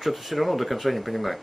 что-то все равно до конца не понимаю.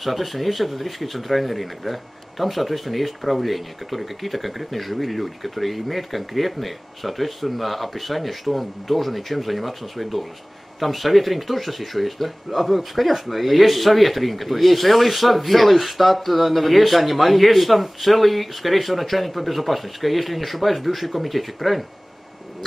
Соответственно, есть этот Рижский центральный рынок, да? Там, соответственно, есть правление, которые какие-то конкретные живые люди, которые имеют конкретные, соответственно, описания, что он должен и чем заниматься на своей должности. Там совет ринг тоже сейчас еще есть, да? А, конечно. И- Есть совет ринга, то есть, есть целый совет. Целый штат, э, наверняка есть, не маленький. есть там целый, скорее всего, начальник по безопасности, если не ошибаюсь, бывший комитетчик, правильно?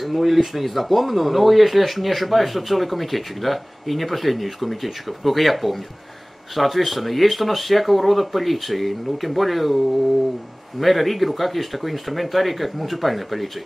Ну, и лично не знаком, но... Ну, если я не ошибаюсь, то целый комитетчик, да, и не последний из комитетчиков, только я помню. Соответственно, есть у нас всякого рода полиции, ну, тем более у мэра Риги в руках есть такой инструментарий, как муниципальная полиция.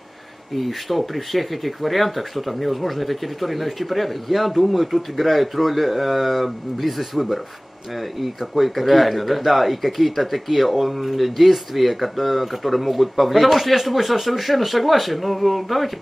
И что при всех этих вариантах, что там невозможно этой территории навести порядок. Я думаю, тут играет роль э, близость выборов. Э, И какой, какие-то, да? и какие-то такие он, действия, кото- которые могут повлечь. Потому что я с тобой со- совершенно согласен, ну давайте,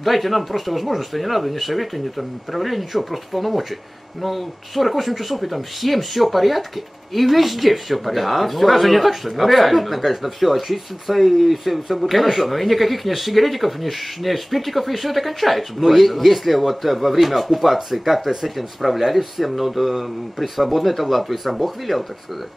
дайте нам просто возможность, а не надо ни совета, ни там правления, ничего, просто полномочия. Ну, 48 часов и там всем все в порядке, и везде все в порядке. Да, ну, разве не так, что ли? Ну, Абсолютно, реально. ну. конечно, все очистится и все, все будет Конечно, хорошо. ну и никаких ни сигаретиков, ни, ни спиртиков, и все это кончается. Но буквально, е- да. если вот э, во время оккупации как-то с этим справлялись всем, ну, да, при свободной это в Латвии сам Бог велел, так сказать.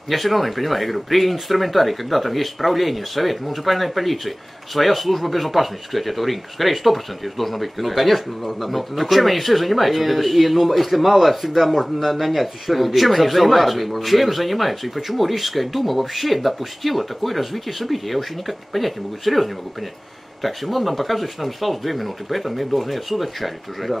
Я все равно не понимаю, я говорю, при инструментарии, когда там есть правление, совет, муниципальная полиция, своя служба безопасности, кстати, этого рынка, скорее 100% есть должно быть. Ну, конечно, должна Ну, быть. так Ну, чем они все занимаются? И, Вот это и, ну, если мало, всегда можно на- нанять еще Ну, людей. чем они занимаются? армии Чем нанять. занимаются? И почему Рижская дума вообще допустила такое развитие событий? Я вообще никак понять не могу, серьезно не могу понять. Так, Симон нам показывает, что нам осталось две минуты, поэтому мы должны отсюда чалить уже. Да,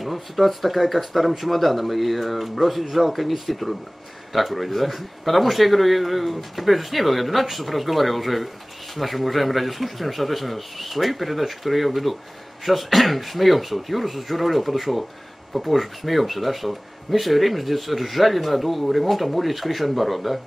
ну ситуация такая, как с старым чемоданом, и э, бросить жалко, нести трудно. Так вроде, да? Потому что я говорю, э, теперь здесь не было, я 12 часов разговаривал уже с нашим уважаемым радиослушателем, соответственно, свою передачу, которую я веду. Сейчас смеемся, вот Юра Журавлев подошел попозже, смеемся, да, что мы все время здесь ржали над ремонтом улиц Кришенбарот, да?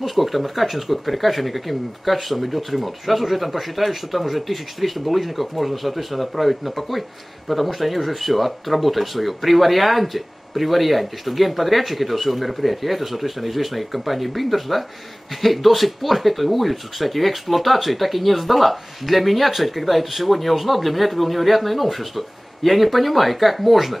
Ну, сколько там откачан, сколько перекачан и каким качеством идет ремонт. Сейчас уже там посчитали, что там уже 1300 булыжников можно, соответственно, отправить на покой, потому что они уже все, отработали свое. При варианте, при варианте, что генподрядчик этого всего мероприятия, это, соответственно, известная компания Биндерс, да, и до сих пор эту улицу, кстати, в эксплуатации так и не сдала. Для меня, кстати, когда это сегодня я узнал, для меня это было невероятное новшество. Я не понимаю, как можно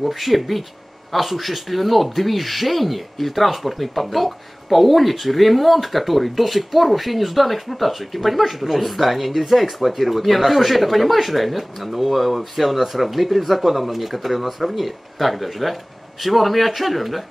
вообще быть осуществлено движение или транспортный поток по улице, ремонт который до сих пор вообще не сдан эксплуатации. Ты понимаешь это? Ну, здание нельзя эксплуатировать. не, по ну ты вообще это понимаешь, реально? нет? Ну, все у нас равны перед законом, но некоторые у нас равнее. Так даже, да? Симона, мы отчаливаем, да?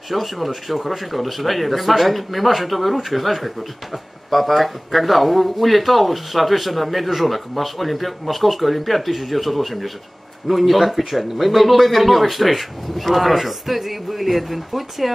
Все, Симоночка, всего хорошенького, до свидания. До свидания. машем тобой ручкой, знаешь, как вот. Папа. Когда улетал, соответственно, медвежонок. Московская Олимпиада 1980. Ну, не До- так печально. Мы, До, мы, но- мы до новых вернемся. встреч. Всего А, хорошего. В студии были Эдвин Путти,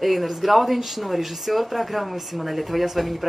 Эйнерс Граудинч, ну, режиссер программы Симона Летова. Я с вами не прощаюсь.